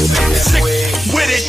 Sick with it,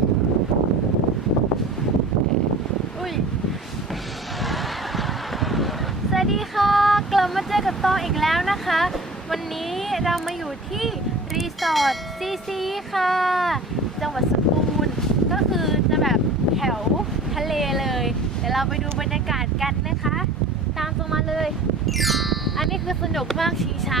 นุกมากชีช้า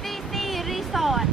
ซีซีรีสอร์ท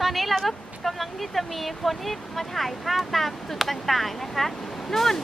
ตอนนี้เราก็กำลังที่จะมีคนที่มาถ่ายภาพตามจุดต่างๆนะคะ นู่น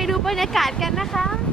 ไปดูบรรยากาศกันนะคะ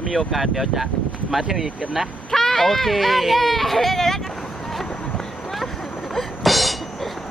ามีโอกาสเดี๋ยวจะมาเที่ยวอีกกันนะ ค่ะโอเคเย้เดี๋ยวๆ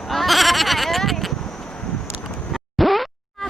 ๆอ่าถ่ายเลย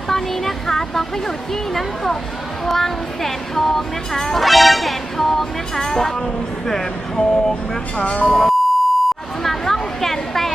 ตอนนี้นะคะตองก็อยู่ที่น้ำตกวังแสนทองนะคะวังแสนทองนะคะฟังแสนทองนะคะเราจะมาล่องแก่นแต่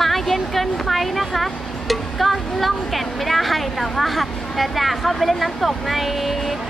มาเย็นเกินไปนะคะ ก็ล่องแก่นไม่ได้แต่ว่าเราจะเข้าไปเล่นน้ำตกในเ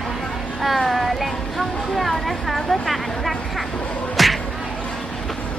อ่อ แหล่งท่องเที่ยวนะคะเพื่อการอนุรักษ์ค่ะ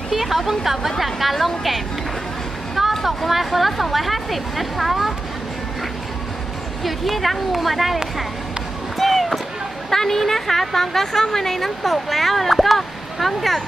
พี่เขาเพิ่งกลับมาจากการล่องแก่นก็ตกประมาณคนละ 250 นะคะ อยู่ที่รังงูมาได้เลยค่ะ ตอนนี้นะคะตองก็เข้ามาในน้ำตกแล้ว แล้วก็พร้อมกับ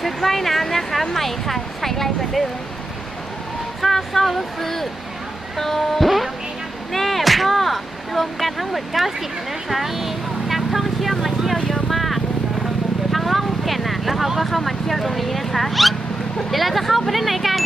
ชุดว่ายน้ำนะคะ ใหม่ค่ะใช้ไรกว่าเดิมค่าเข้าก็คือตรงแม่พ่อรวมกันทั้งหมด 90 นะคะมีนักท่อง เที่ยวมาเที่ยวเยอะมาก ทั้งล่องแก่นอะ แล้วเขาก็เข้ามาเที่ยวตรงนี้นะคะ เดี๋ยวเราจะเข้าไปด้านในกัน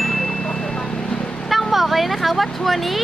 ต้องบอกเลยนะคะว่าทัวร์นี้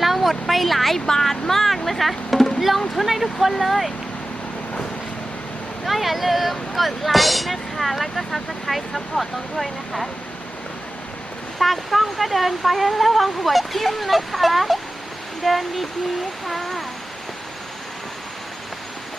เราหมดไปหลายบาทมากนะคะ ลงทุนให้ทุกคนเลย ก็อย่าลืมกดไลค์นะคะ แล้วก็ซับสไครต์ซัพพอร์ตตรงด้วยนะคะตากล้องก็เดินไปแล้วระวังหัวทิ่มนะคะ เดินดีๆค่ะ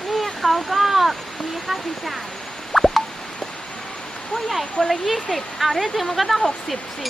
นี่เขาก็มีค่าใช้จ่าย ผู้ใหญ่คนละยี่สิบเอาที่จริงมันก็ต้องหกสิบสิ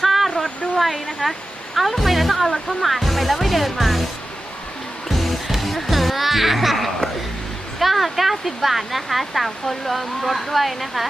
ค่ารถด้วยนะคะ เอาทำไมเราต้องเอารถเข้ามาทำไมเราไม่เดินมา ก็90บาทนะคะสามคนรวมรถด้วยนะคะ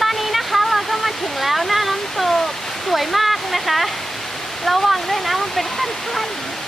ตอนนี้นะคะเราก็มาถึงแล้วหน้าน้ำตกสวยมากนะคะ ระวังด้วยนะมันเป็นขั้นๆ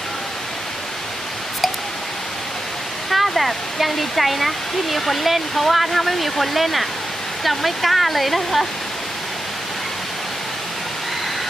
ถ้าแบบยังดีใจนะ ที่มีคนเล่น เพราะว่าถ้าไม่มีคนเล่นอะ จะไม่กล้าเลยนะคะ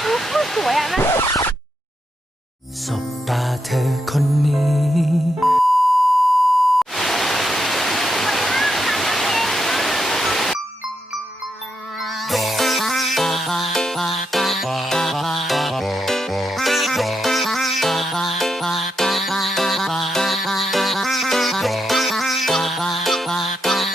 โอ้โหสวยอะนะสบตาเธอคน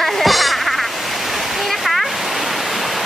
นี่นะคะ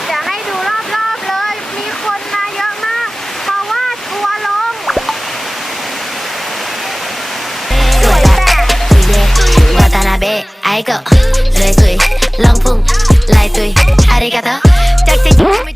เดี๋ยวให้ดูรอบๆเลย มีคนมาเยอะมาก เพราะว่าทัวลง สวยแบบวัตานาเบะไอโกเลยสวยลองพุ่งลายตุยอาริกาโตจากใจจริไม่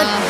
สุ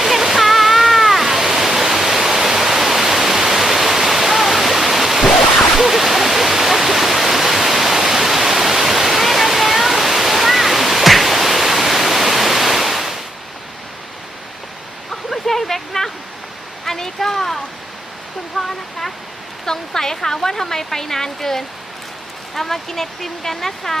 ไอติมกันนะคะ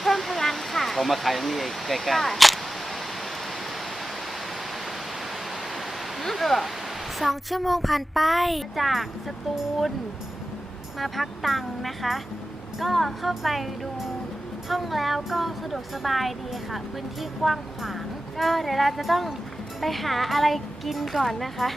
เพิ่มพลังค่ะเขามาขายนี่ใกล้ค่ะสองชั่วโมงผ่านไปจากสตูล มาพักตังนะคะ ก็เข้าไปดูห้องแล้วก็สะดวกสบายดีค่ะ พื้นที่กว้างขวาง ก็เดี๋ยวเราจะต้องไปหาอะไรกินก่อนนะคะ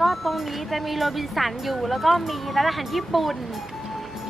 ก็ตรงนี้จะมีโรบินสันอยู่ แล้วก็มีร้านอาหารญี่ปุ่น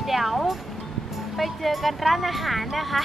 เดี๋ยว ไปเจอกันร้านอาหารนะคะ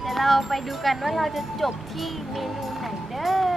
เดี๋ยวเราไปดูกันว่าเราจะจบที่เมนูไหนเด้อ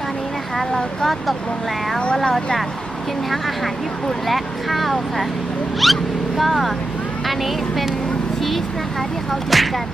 ตอนนี้นะคะเราก็ตกลงแล้วว่าเราจะ กินทั้งอาหารญี่ปุ่นและข้าวค่ะ ก็อันนี้เป็นชีสนะคะที่เขากินกัน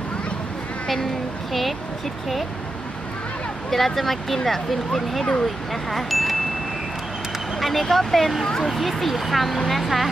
เป็นเค้กชีสเค้กเดี๋ยวเราจะมากินแบบฟินๆให้ดูอีกนะคะ อันนี้ก็เป็นซูชิสี่คำนะคะ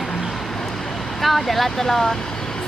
ก็เดี๋ยวเราจะรอ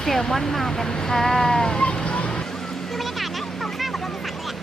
เซลมอนมากันค่ะ คือบรรยากาศนะ ตรงข้ามกับโรบินสันเลยอะ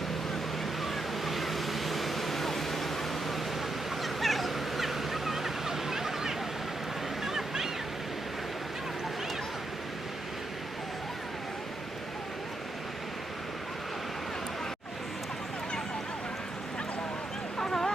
ได้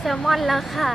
แซลมอนแล้วค่ะ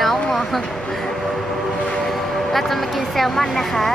น้องมองเราจะมากินแซลมอนนะคะ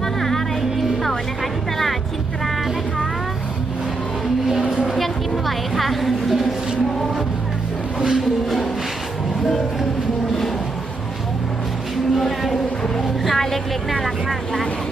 มาหาอะไรกินต่อนะคะ ที่ตลาดชินตรานะคะ ยังกินไหว ค่ะร้านเล็กๆ น่ารักมากร้านเนี่ย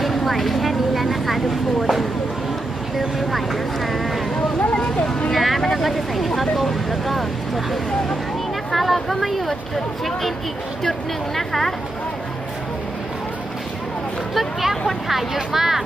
กินไหวแค่นี้แล้วนะคะทุกคนเริ่มไม่ไหวแล้วค่ะน้ำมันก็จะใส่ในข้าวต้มแล้วก็สดเลยอันนี้นะคะเราก็มาอยู่จุดเช็คอินอีกจุดหนึ่งนะคะ มื่อกี้คนถ่ายเยอะมาก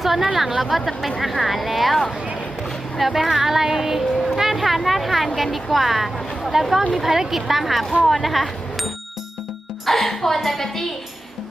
โซนด้านหลังเราก็จะเป็นอาหารแล้ว เดี๋ยวไปหาอะไรน่าทานน่าทานกันดีกว่า แล้วก็มีภารกิจตามหาพ่อนะคะพ่อจักรจี้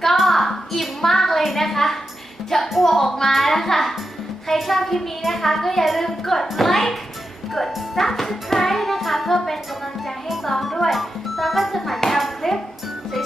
ก็อิ่มมากเลยนะคะ จะอ้วกออกมาแล้วค่ะ ใครชอบคลิปนี้นะคะ ก็อย่าลืมกดไลค์กด subscribe นะคะ เพื่อเป็นกำลังใจให้ตองด้วยตองก็จะมาทำคลิป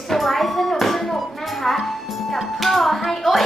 สวยๆสนุก ๆนะคะ กับพ่อให้ โอ๊ย